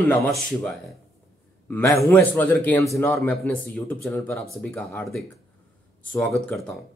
नमः शिवाय मैं हूँ एस्ट्रोलॉजर के एम सिन्हा और मैं अपने इस यूट्यूब चैनल पर आप सभी का हार्दिक स्वागत करता हूँ।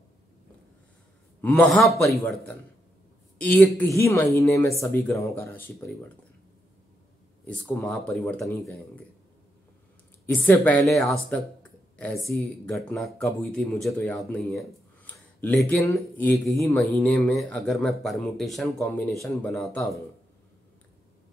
महापरिवर्तन, एक ही महीने में सभी ग्रहों का राशि परिवर्तन। इसको महापरिवर्तन ही कहेंगे। इससे पहले आज तक ऐसी घटना कब हुई थी मुझे तो याद नहीं है। लेकिन एक ही महीने में अगर मैं परमुटेशन कॉम्बिनेशन बनाता हूँ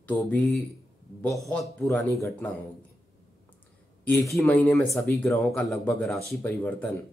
तो भी बहुत पुरानी घटना होगी। एक ही महीने में सभी ग्रहों का लगभग राशि परिवर्तन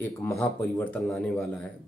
एक महापरिवर्तन लाने वाला है।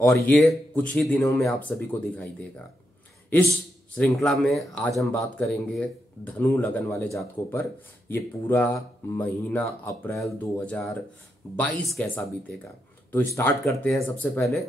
और ये कुछ ही दिनों में आप सभी को दिखाई देगा। इस श्रृंखला में आज हम बात करेंगे धनु लगन वाले जातकों पर। ये पूरा महीना अप्रैल 2022 कैसा बीतेगा? तो स्टार्ट करते हैं सबसे पहले।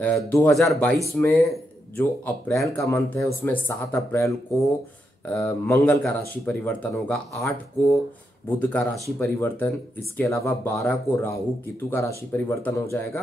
2022 में जो अप्रैल का मंथ है, उसमें सात अप्रैल को मंगल का राशि परिवर्तन होगा, आठ को बुध का राशि परिवर्तन, इसके अलावा बारह को राहु केतु का राशि परिवर्तन हो जाएगा,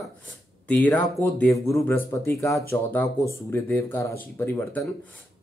तेरह को देवगुरु बृहस्पति का, चौदह को सूर्य देव का राशि परिवर्तन,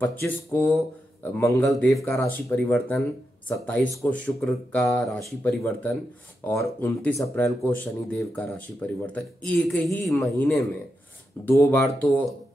पच्चीस को मंगल देव का राशि परिवर्तन, सत्ताईस को शुक्र का राशि परिवर्तन और उनतीस अप्रैल को शनि देव का राशि परिवर्तन। एक ही महीने में दो बार तो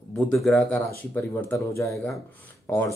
बुध ग्रह का राशि परिवर्तन हो जाएगा। और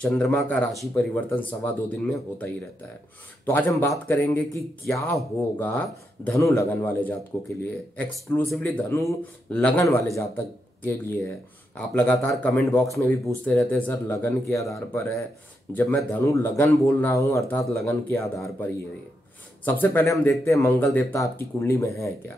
चंद्रमा का राशि परिवर्तन सवा दो दिन में होता ही रहता है। तो आज हम बात करेंगे कि क्या होगा धनु लगन वाले जातकों के लिए। एक्सक्लूसिवली धनु लगन वाले जातक के लिए है। आप लगातार कमेंट बॉक्स में भी पूछते रहते हैं, सर, लगन के आधार पर है? जब मैं धनु लगन बोल रहा हूँ, अर्थात लगन के आधार पर ही है। सबसे पहले हम देखते हैं, मंगल देवता आपकी कुंडली में है क्या?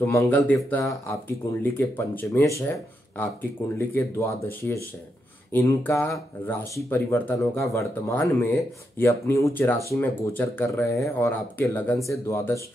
तो मंगल देवता आपकी कुंडली के पंचमेश है, आपकी कुंडली के द्वादशेश है। इनका राशि परिवर्तन होगा वर्तमान में ये अपनी उच्च राशि में गोचर कर रहे हैं और आपके लगन से द्वादश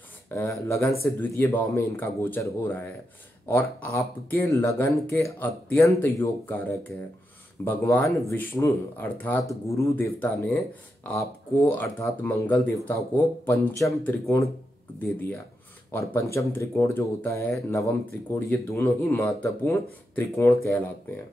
लगन से द्वितीय भाव में इनका गोचर हो रहा है। और आपके लगन के अत्यंत योग कारक है। भगवान विष्णु अर्थात गुरु देवता ने आपको अर्थात मंगल देवता को पंचम त्रिकोण दे दिया। और पंचम त्रिकोण जो होता है, नवम त्रिकोण, ये दोनों ही महत्वपूर्ण त्रिकोण कहलाते हैं।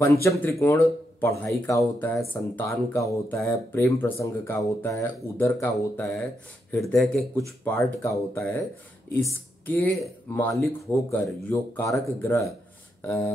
पंचम त्रिकोण पढ़ाई का होता है, संतान का होता है, प्रेम प्रसंग का होता है, उदर का होता है, हृदय के कुछ पार्ट का होता है। इसके मालिक होकर योग कारक ग्रह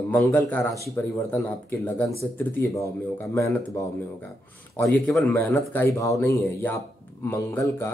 मंगल का राशि परिवर्तन आपके लगन से तृतीय भाव में होगा, मेहनत भाव में होगा। और ये केवल मेहनत का ही भाव नहीं है यह आप मंगल का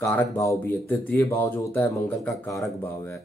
कारक भाव भी है। तृतीय भाव जो होता है, मंगल का कारक भाव है।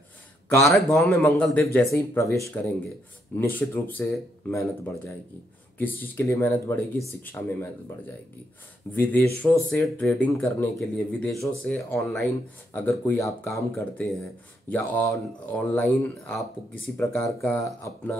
कारक भाव में मंगल देव जैसे ही प्रवेश करेंगे, निश्चित रूप से मेहनत बढ़ जाएगी। किस चीज़ के लिए मेहनत बढ़ेगी? शिक्षा में मेहनत बढ़ जाएगी। विदेशों से ट्रेडिंग करने के लिए, विदेशों से ऑनलाइन अगर कोई आप काम करते हैं, या ऑनलाइन आप किसी प्रकार का अपना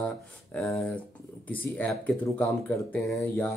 किसी ऐप के थ्रू काम करते हैं या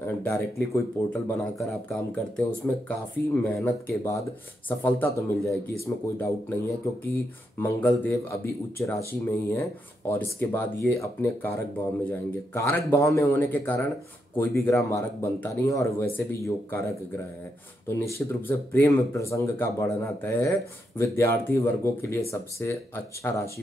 डायरेक्टली कोई पोर्टल बनाकर आप काम करते हैं, उसमें काफ़ी मेहनत के बाद सफलता तो मिल जाएगी, इसमें कोई डाउट नहीं है, क्योंकि मंगल देव अभी उच्च राशि में ही है और इसके बाद ये अपने कारक भाव में जाएँगे। कारक भाव में होने के कारण कोई भी ग्रह मारक बनता नहीं है और वैसे भी योग कारक ग्रह है। तो निश्चित रूप से प्रेम प्रसंग का बढ़ना तय विद्यार्थी वर्गों के लिए सबसे अच्छा राशि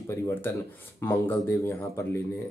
परिवर्तन मंगल देव यहाँ पर लेने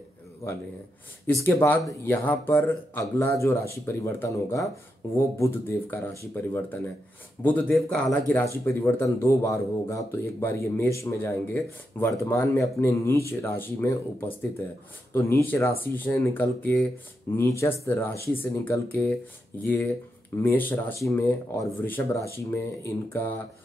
वाले हैं। इसके बाद यहाँ पर अगला जो राशि परिवर्तन होगा, वो बुध देव का राशि परिवर्तन है। बुध देव का हालाँकि राशि परिवर्तन दो बार होगा तो एक बार ये मेष में जाएँगे। वर्तमान में अपने नीच राशि में उपस्थित है। तो नीच राशि से निकल के, नीचस्थ राशि से निकल के ये मेष राशि में और वृषभ राशि में इनका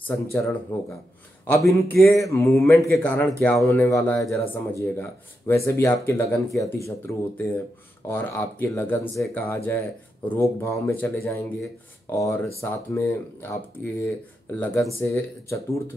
संचरण होगा। अब इनके मूवमेंट के कारण क्या होने वाला है, जरा समझिएगा। वैसे भी आपके लगन के अति शत्रु होते हैं और आपके लगन से कहा जाए, रोग भाव में चले जाएँगे और साथ में आपके लगन से चतुर्थ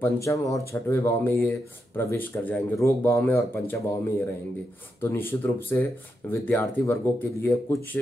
पंचम और छठवें भाव में ये प्रवेश कर जाएँगे। रोग भाव में और पंचम भाव में ये रहेंगे। तो निश्चित रूप से विद्यार्थी वर्गों के लिए कुछ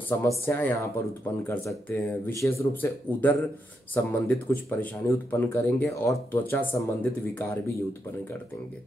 समस्याएँ यहाँ पर उत्पन्न कर सकते हैं। विशेष रूप से उदर संबंधित कुछ परेशानी उत्पन्न करेंगे और त्वचा संबंधित विकार भी ये उत्पन्न कर देंगे।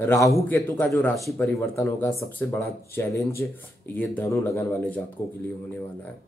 राहु केतु का जो राशि परिवर्तन होगा, सबसे बड़ा चैलेंज ये धनु लगन वाले जातकों के लिए होने वाला है।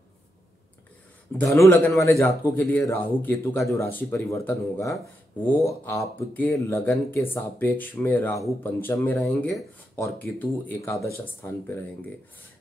धनु लगन वाले जातकों के लिए राहु केतु का जो राशि परिवर्तन होगा, वो आपके लगन के सापेक्ष में राहु पंचम में रहेंगे और केतु एकादश स्थान पर रहेंगे।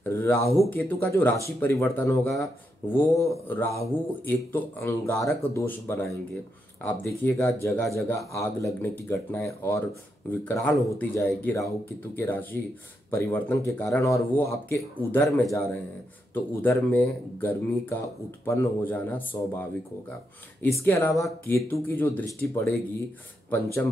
राहु केतु का जो राशि परिवर्तन होगा, वो राहु एक तो अंगारक दोष बनाएँगे। आप देखिएगा जगह जगह आग लगने की घटनाएँ और विकराल होती जाएगी राहु, केतु के राशि परिवर्तन के कारण और वो आपके उधर में जा रहे हैं। तो उधर में गर्मी का उत्पन्न हो जाना स्वाभाविक होगा। इसके अलावा केतु की जो दृष्टि पड़ेगी पंचम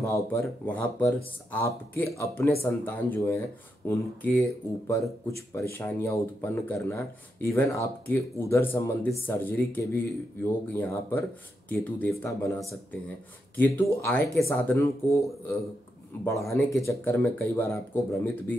भाव पर, वहाँ पर आपके अपने संतान जो हैं, उनके ऊपर कुछ परेशानियाँ उत्पन्न करना इवन आपके उधर संबंधित सर्जरी के भी योग यहाँ पर केतु देवता बना सकते हैं। केतु आय के साधन को बढ़ाने के चक्कर में कई बार आपको भ्रमित भी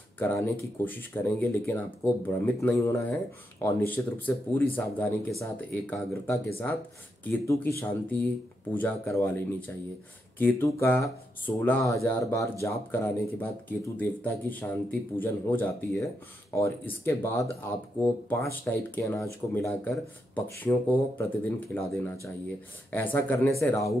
कराने की कोशिश करेंगे, लेकिन आपको भ्रमित नहीं होना है, और निश्चित रूप से पूरी सावधानी के साथ, एकाग्रता के साथ केतु की शांति पूजा करवा लेनी चाहिए। केतु का सोलह हज़ार बार जाप कराने के बाद केतु देवता की शांति पूजन हो जाती है और इसके बाद आपको पाँच टाइप के अनाज को मिलाकर पक्षियों को प्रतिदिन खिला देना चाहिए। ऐसा करने से राहु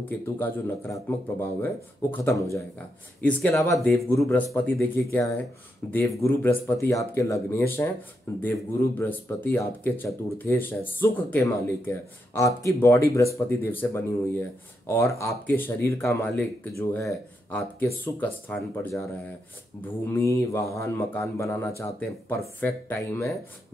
केतु का जो नकारात्मक प्रभाव है, वो खत्म हो जाएगा। इसके अलावा देवगुरु बृहस्पति, देखिए क्या है। देवगुरु बृहस्पति आपके लग्नेश हैं, देवगुरु बृहस्पति आपके चतुर्थेश है, सुख के मालिक है। आपकी बॉडी बृहस्पति देव से बनी हुई है और आपके शरीर का मालिक जो है आपके सुख स्थान पर जा रहा है। भूमि, वाहन, मकान बनाना चाहते हैं परफेक्ट टाइम है।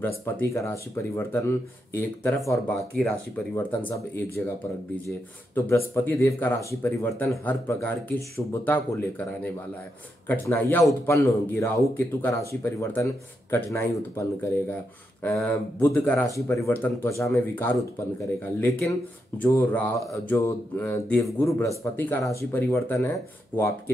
बृहस्पति का राशि परिवर्तन एक तरफ़ और बाकी राशि परिवर्तन सब एक जगह पर रख दीजिए। तो बृहस्पति देव का राशि परिवर्तन हर प्रकार की शुभता को लेकर आने वाला है। कठिनाइयाँ उत्पन्न होंगी। राहु केतु का राशि परिवर्तन कठिनाई उत्पन्न करेगा। बुद्ध का राशि परिवर्तन त्वचा में विकार उत्पन्न करेगा। लेकिन जो रा, जो देवगुरु बृहस्पति का राशि परिवर्तन है, वो आपके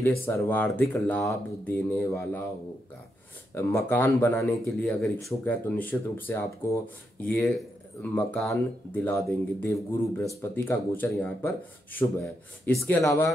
लिए सर्वाधिक लाभ देने वाला होगा। मकान बनाने के लिए अगर इच्छुक है तो निश्चित रूप से आपको ये मकान दिला देंगे। देवगुरु बृहस्पति का गोचर यहाँ पर शुभ है। इसके अलावा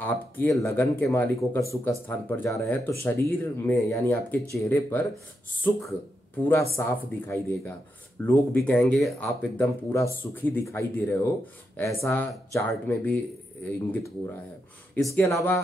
आपके लगन के मालिक होकर सुख स्थान पर जा रहे हैं तो शरीर में, यानी आपके चेहरे पर सुख पूरा साफ़ दिखाई देगा। लोग भी कहेंगे, आप एकदम पूरा सुखी दिखाई दे रहे हो। ऐसा चार्ट में भी इंगित हो रहा है। इसके अलावा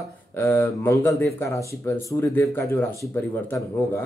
मंगल देव का राशि पर सूर्य देव का जो राशि परिवर्तन होगा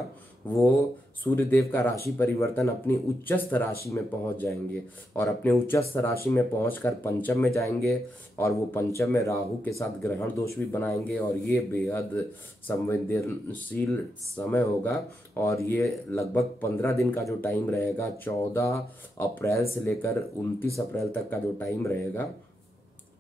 वो सूर्य देव का राशि परिवर्तन अपनी उच्चस्थ राशि में पहुँच जाएँगे और अपने उच्चस्थ राशि में पहुंचकर पंचम में जाएँगे और वो पंचम में राहु के साथ ग्रहण दोष भी बनाएँगे और ये बेहद संवेदनशील समय होगा और ये लगभग पंद्रह दिन का जो टाइम रहेगा, चौदह अप्रैल से लेकर उनतीस अप्रैल तक का जो टाइम रहेगा,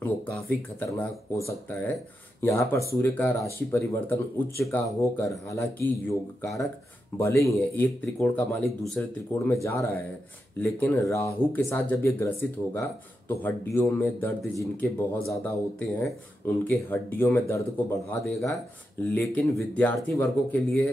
वो काफ़ी खतरनाक हो सकता है। यहाँ पर सूर्य का राशि परिवर्तन उच्च का होकर, हालाँकि योग कारक भले ही है, एक त्रिकोण का मालिक दूसरे त्रिकोण में जा रहा है, लेकिन राहु के साथ जब ये ग्रसित होगा तो हड्डियों में दर्द जिनके बहुत ज़्यादा होते हैं, उनके हड्डियों में दर्द को बढ़ा देगा। लेकिन विद्यार्थी वर्गों के लिए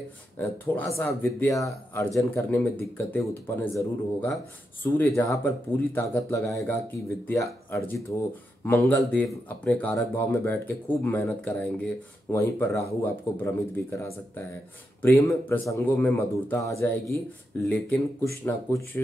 थोड़ा सा विद्या अर्जन करने में दिक्कतें उत्पन्न ज़रूर होगा। सूर्य जहाँ पर पूरी ताकत लगाएगा कि विद्या अर्जित हो, मंगल देव अपने कारक भाव में बैठ के खूब मेहनत कराएँगे, वहीं पर राहु आपको भ्रमित भी करा सकता है। प्रेम प्रसंगों में मधुरता आ जाएगी, लेकिन कुछ ना कुछ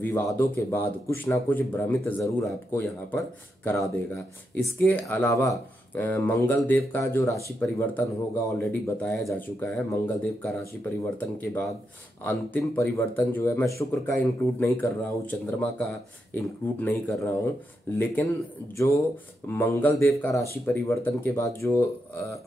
विवादों के बाद कुछ ना कुछ भ्रमित ज़रूर आपको यहाँ पर करा देगा। इसके अलावा मंगल देव का जो राशि परिवर्तन होगा ऑलरेडी बताया जा चुका है। मंगल देव का राशि परिवर्तन के बाद अंतिम परिवर्तन जो है, मैं शुक्र का इंक्लूड नहीं कर रहा हूँ, चंद्रमा का इंक्लूड नहीं कर रहा हूँ। लेकिन जो मंगल देव का राशि परिवर्तन के बाद जो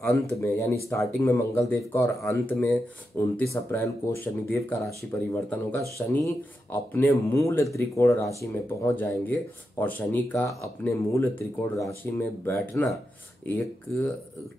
अंत में, यानी स्टार्टिंग में मंगल देव का और अंत में उनतीस अप्रैल को शनिदेव का राशि परिवर्तन होगा। शनि अपने मूल त्रिकोण राशि में पहुँच जाएँगे और शनि का अपने मूल त्रिकोण राशि में बैठना एक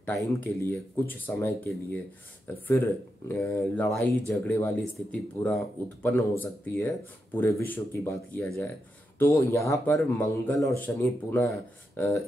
टाइम के लिए, कुछ समय के लिए, फिर लड़ाई झगड़े वाली स्थिति पूरा उत्पन्न हो सकती है, पूरे विश्व की बात किया जाए। तो यहाँ पर मंगल और शनि पुनः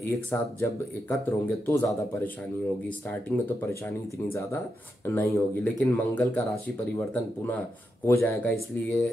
एक साथ जब एकत्र होंगे तो ज़्यादा परेशानी होगी। स्टार्टिंग में तो परेशानी इतनी ज़्यादा नहीं होगी, लेकिन मंगल का राशि परिवर्तन पुनः हो जाएगा, इसलिए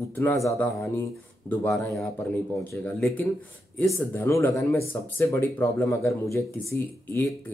उतना ज़्यादा हानि दोबारा यहाँ पर नहीं पहुंचेगा। लेकिन इस धनु लगन में सबसे बड़ी प्रॉब्लम अगर मुझे किसी एक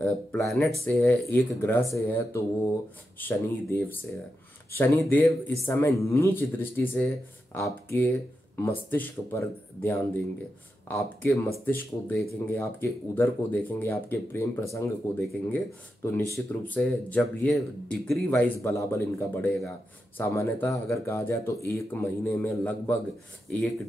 प्लैनेट से है, एक ग्रह से है तो वो शनि देव से है। शनि देव इस समय नीच दृष्टि से आपके मस्तिष्क पर ध्यान देंगे। आपके मस्तिष्क को देखेंगे, आपके उदर को देखेंगे, आपके प्रेम प्रसंग को देखेंगे तो निश्चित रूप से जब ये डिग्री वाइज बलाबल इनका बढ़ेगा, सामान्यतः अगर कहा जाए तो एक महीने में लगभग एक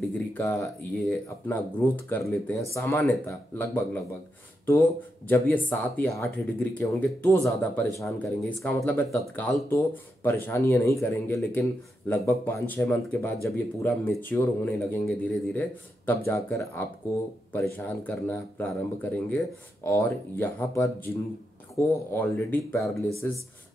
डिग्री का ये अपना ग्रोथ कर लेते हैं, सामान्यतः लगभग लगभग। तो जब ये सात या आठ डिग्री के होंगे तो ज़्यादा परेशान करेंगे। इसका मतलब है तत्काल तो परेशान ये नहीं करेंगे, लेकिन लगभग पाँच छः मंथ के बाद जब ये पूरा मेच्योर होने लगेंगे धीरे धीरे तब जाकर आपको परेशान करना प्रारंभ करेंगे। और यहाँ पर जिनको ऑलरेडी पैरालिसिस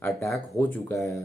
अटैक हो चुका है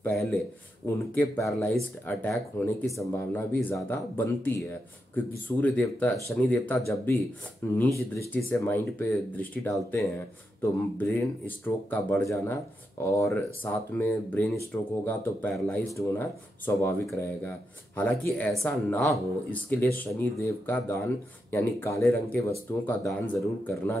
पहले उनके पैरालाइज्ड अटैक होने की संभावना भी ज़्यादा बनती है, क्योंकि सूर्य देवता, शनि देवता जब भी नीच दृष्टि से माइंड पे दृष्टि डालते हैं तो ब्रेन स्ट्रोक का बढ़ जाना और साथ में ब्रेन स्ट्रोक होगा तो पैरालाइज्ड होना स्वाभाविक रहेगा। हालाँकि ऐसा ना हो, इसके लिए शनि देव का दान, यानी काले रंग के वस्तुओं का दान ज़रूर करना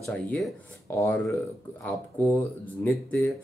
चाहिए। और आपको नित्य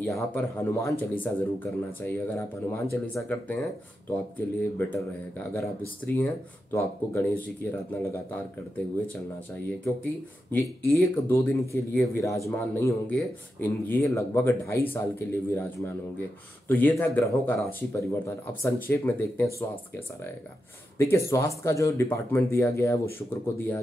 यहाँ पर हनुमान चालीसा ज़रूर करना चाहिए। अगर आप हनुमान चालीसा करते हैं तो आपके लिए बेटर रहेगा। अगर आप स्त्री हैं तो आपको गणेश जी की आराधना लगातार करते हुए चलना चाहिए, क्योंकि ये एक दो दिन के लिए विराजमान नहीं होंगे। इन ये लगभग ढाई साल के लिए विराजमान होंगे। तो ये था ग्रहों का राशि परिवर्तन। अब संक्षेप में देखते हैं स्वास्थ्य कैसा रहेगा। देखिए, स्वास्थ्य का जो डिपार्टमेंट दिया गया है, वो शुक्र को दिया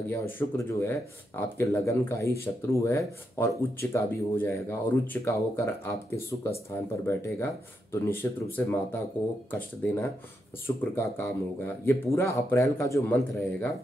गया और शुक्र जो है, आपके लगन का ही शत्रु है और उच्च का भी हो जाएगा और उच्च का होकर आपके सुख स्थान पर बैठेगा। तो निश्चित रूप से माता को कष्ट देना शुक्र का काम होगा। ये पूरा अप्रैल का जो मंथ रहेगा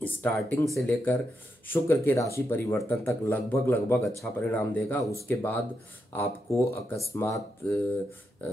स्टार्टिंग से लेकर शुक्र के राशि परिवर्तन तक लगभग लगभग अच्छा परिणाम देगा। उसके बाद आपको अकस्मात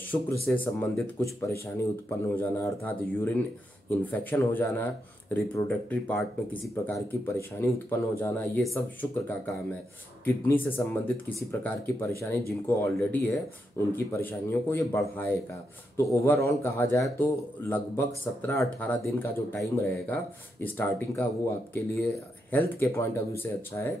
शुक्र से संबंधित कुछ परेशानी उत्पन्न हो जाना, अर्थात यूरिन इन्फेक्शन हो जाना रिप्रोडक्टरी पार्ट में किसी प्रकार की परेशानी उत्पन्न हो जाना, ये सब शुक्र का काम है। किडनी से संबंधित किसी प्रकार की परेशानी जिनको ऑलरेडी है, उनकी परेशानियों को ये बढ़ाएगा। तो ओवरऑल कहा जाए तो लगभग सत्रह अठारह दिन का जो टाइम रहेगा स्टार्टिंग का वो आपके लिए हेल्थ के पॉइंट ऑफ़ व्यू से अच्छा है,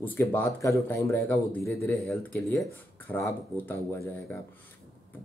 उसके बाद का जो टाइम रहेगा वो धीरे धीरे हेल्थ के लिए खराब होता हुआ जाएगा।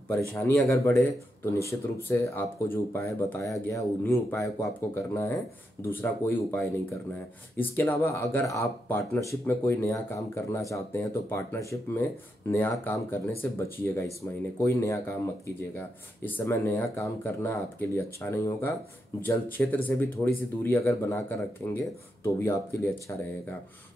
परेशानी अगर बढ़े तो निश्चित रूप से आपको जो उपाय बताया गया, उन्हीं उपाय को आपको करना है, दूसरा कोई उपाय नहीं करना है। इसके अलावा अगर आप पार्टनरशिप में कोई नया काम करना चाहते हैं तो पार्टनरशिप में नया काम करने से बचिएगा इस महीने। कोई नया काम मत कीजिएगा। इस समय नया काम करना आपके लिए अच्छा नहीं होगा। जल क्षेत्र से भी थोड़ी सी दूरी अगर बनाकर रखेंगे तो भी आपके लिए अच्छा रहेगा।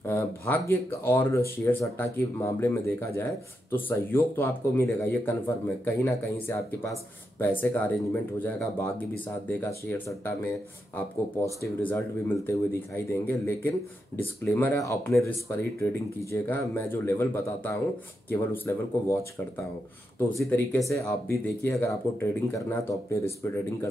भाग्य और शेयर सट्टा के मामले में देखा जाए तो सहयोग तो आपको मिलेगा, ये कन्फर्म है। कहीं ना कहीं से आपके पास पैसे का अरेंजमेंट हो जाएगा भाग्य भी साथ देगा, शेयर सट्टा में आपको पॉजिटिव रिज़ल्ट भी मिलते हुए दिखाई देंगे। लेकिन डिस्क्लेमर है, अपने रिस्क पर ही ट्रेडिंग कीजिएगा। मैं जो लेवल बताता हूँ, केवल उस लेवल को वॉच करता हूँ। तो उसी तरीके से आप भी देखिए, अगर आपको ट्रेडिंग करना है तो अपने रिस्क पर ट्रेडिंग कर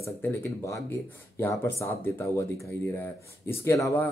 सकते हैं, लेकिन भाग्य यहाँ पर साथ देता हुआ दिखाई दे रहा है। इसके अलावा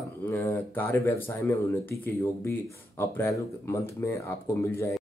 कार्य व्यवसाय में उन्नति के योग भी अप्रैल मंथ में आपको मिल जाएँगे।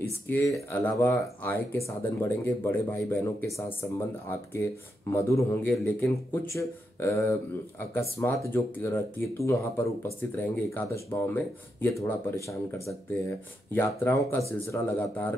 इसके अलावा आय के साधन बढ़ेंगे, बड़े भाई बहनों के साथ संबंध आपके मधुर होंगे, लेकिन कुछ अकस्मात जो केतु वहाँ पर उपस्थित रहेंगे एकादश भाव में, ये थोड़ा परेशान कर सकते हैं। यात्राओं का सिलसिला लगातार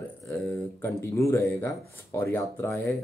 कंटिन्यू रहेगा और यात्राएँ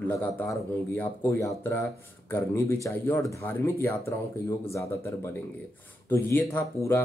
लगातार होंगी। आपको यात्रा करनी भी चाहिए और धार्मिक यात्राओं के योग ज़्यादातर बनेंगे। तो ये था पूरा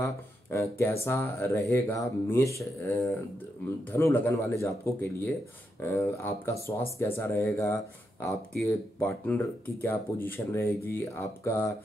कैसा रहेगा मेष धनु लगन वाले जातकों के लिए आपका स्वास्थ्य कैसा रहेगा, आपके पार्टनर की क्या पोजीशन रहेगी, आपका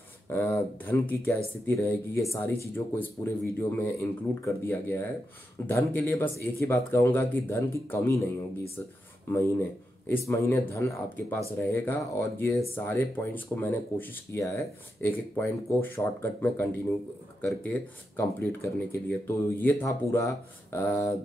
धन की क्या स्थिति रहेगी, ये सारी चीज़ों को इस पूरे वीडियो में इंक्लूड कर दिया गया है। धन के लिए बस एक ही बात कहूँगा कि धन की कमी नहीं होगी इस महीने। इस महीने धन आपके पास रहेगा और ये सारे पॉइंट्स को मैंने कोशिश किया है एक एक पॉइंट को शॉर्टकट में कंटिन्यू करके कंप्लीट करने के लिए। तो ये था पूरा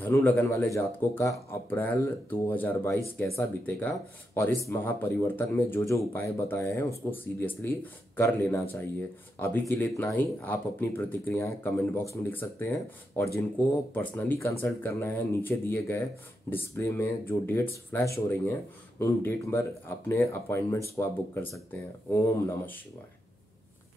धनु लगन वाले जातकों का अप्रैल 2022 कैसा बीतेगा और इस महापरिवर्तन में जो जो उपाय बताए हैं उसको सीरियसली कर लेना चाहिए। अभी के लिए इतना ही। आप अपनी प्रतिक्रियाएँ कमेंट बॉक्स में लिख सकते हैं और जिनको पर्सनली कंसल्ट करना है, नीचे दिए गए डिस्प्ले में जो डेट्स फ्लैश हो रही हैं, उन डेट पर अपने अपॉइंटमेंट्स को आप बुक कर सकते हैं। ओम नमः शिवाय।